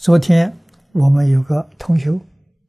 昨天我们有个同学，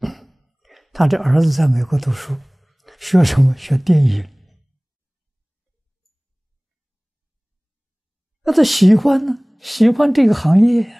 他的儿子在美国读书，学什么？学电影。那他喜欢呢？喜欢这个行业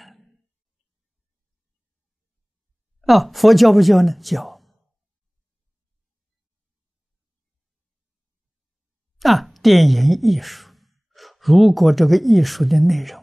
啊？佛教不教呢？教啊！电影艺术，如果这个艺术的内容。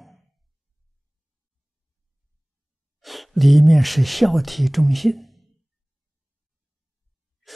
里面是孝悌忠信，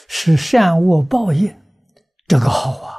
是善恶报应，这个好啊！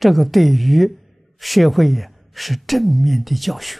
这个对于社会是正面的教学，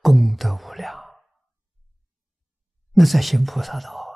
功德无量。那在行菩萨道啊！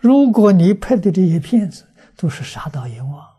如果你拍的这些片子都是杀盗阎王。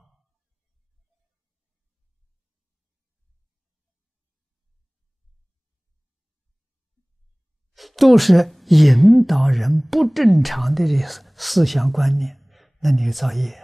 都是引导人不正常的这思想观念，那你造业，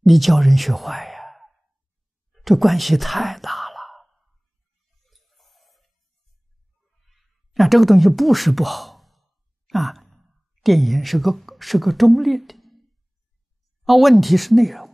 你教人学坏呀，这关系太大了。啊，这个东西不是不好，啊，电影是个是个中立的，啊，问题是内容，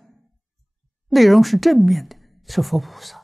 内容是正面的，是佛菩萨；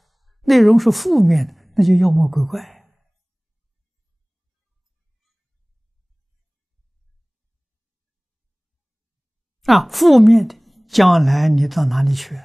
内容是负面的，那就妖魔鬼怪。啊，负面的，将来你到哪里去？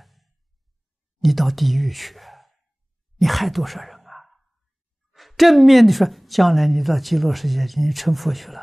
你到地狱去，你害多少人啊？正面的说，将来你到极乐世界，你成佛去了。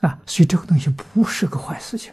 啊，所以这个东西不是个坏事情。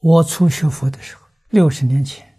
我初学佛的时候，六十年前。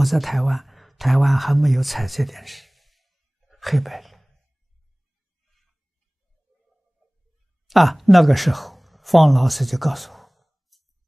我在台湾，台湾还没有彩色电视，黑白的。啊，那个时候，方老师就告诉我，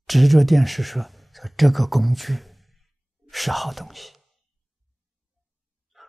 指着电视说：“说这个工具是好东西，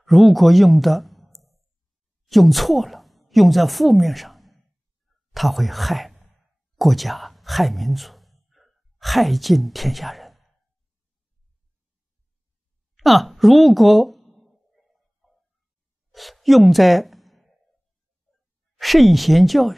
如果用的用错了，用在负面上，它会害国家、害民族、害尽天下人。”啊，如果用在圣贤教育，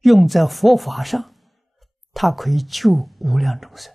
用在佛法上，它可以救无量众生。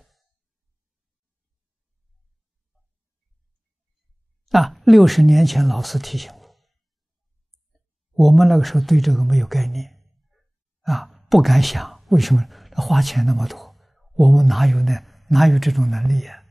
啊，六十年前老师提醒我，我们那个时候对这个没有概念，啊，不敢想为什么花钱那么多，我们哪有呢？哪有这种能力呀？啊，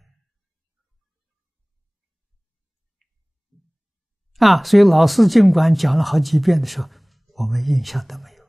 啊所以老师尽管讲了好几遍的时候，我们印象都没有，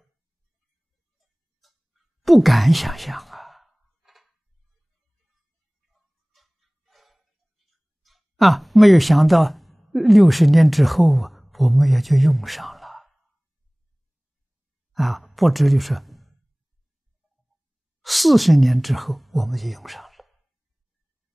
不敢想象啊！啊，没有想到六十年之后，我们也就用上了。啊，不止就是四十年之后，我们就用上了。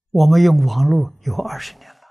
我们用网络有二十年了，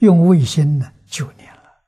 用卫星呢？九年了，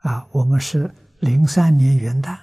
啊，我们是零三年元旦，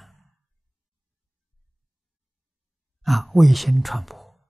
啊，卫星传播，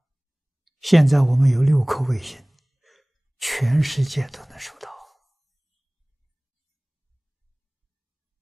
现在我们有六颗卫星，全世界都能收到。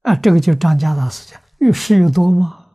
啊，这个就张家大师讲，越施越多吗？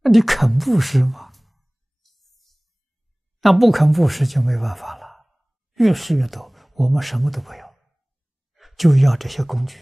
那你肯布施吗？那不肯布施就没办法了，越施越多，我们什么都不要。就要这些工具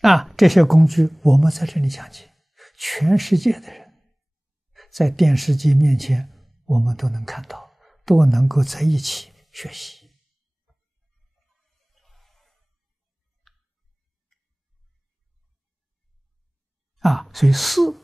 啊！这些工具，我们在这里讲解，全世界的人在电视机面前，我们都能看到，都能够在一起学习啊！所以，四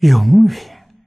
永远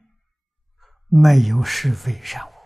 没有是非善恶。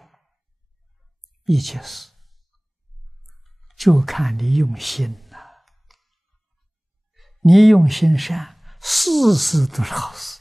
一切事，就看你用心了。你用心善，事事都是好事，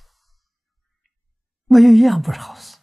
没有一样不是好事。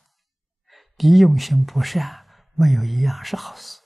你用心不善，没有一样是好事。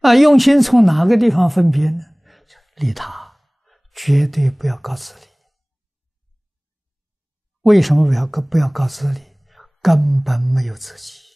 啊，用心从哪个地方分别呢？利他，绝对不要搞自利。为什么不要告不要告自己？根本没有自己。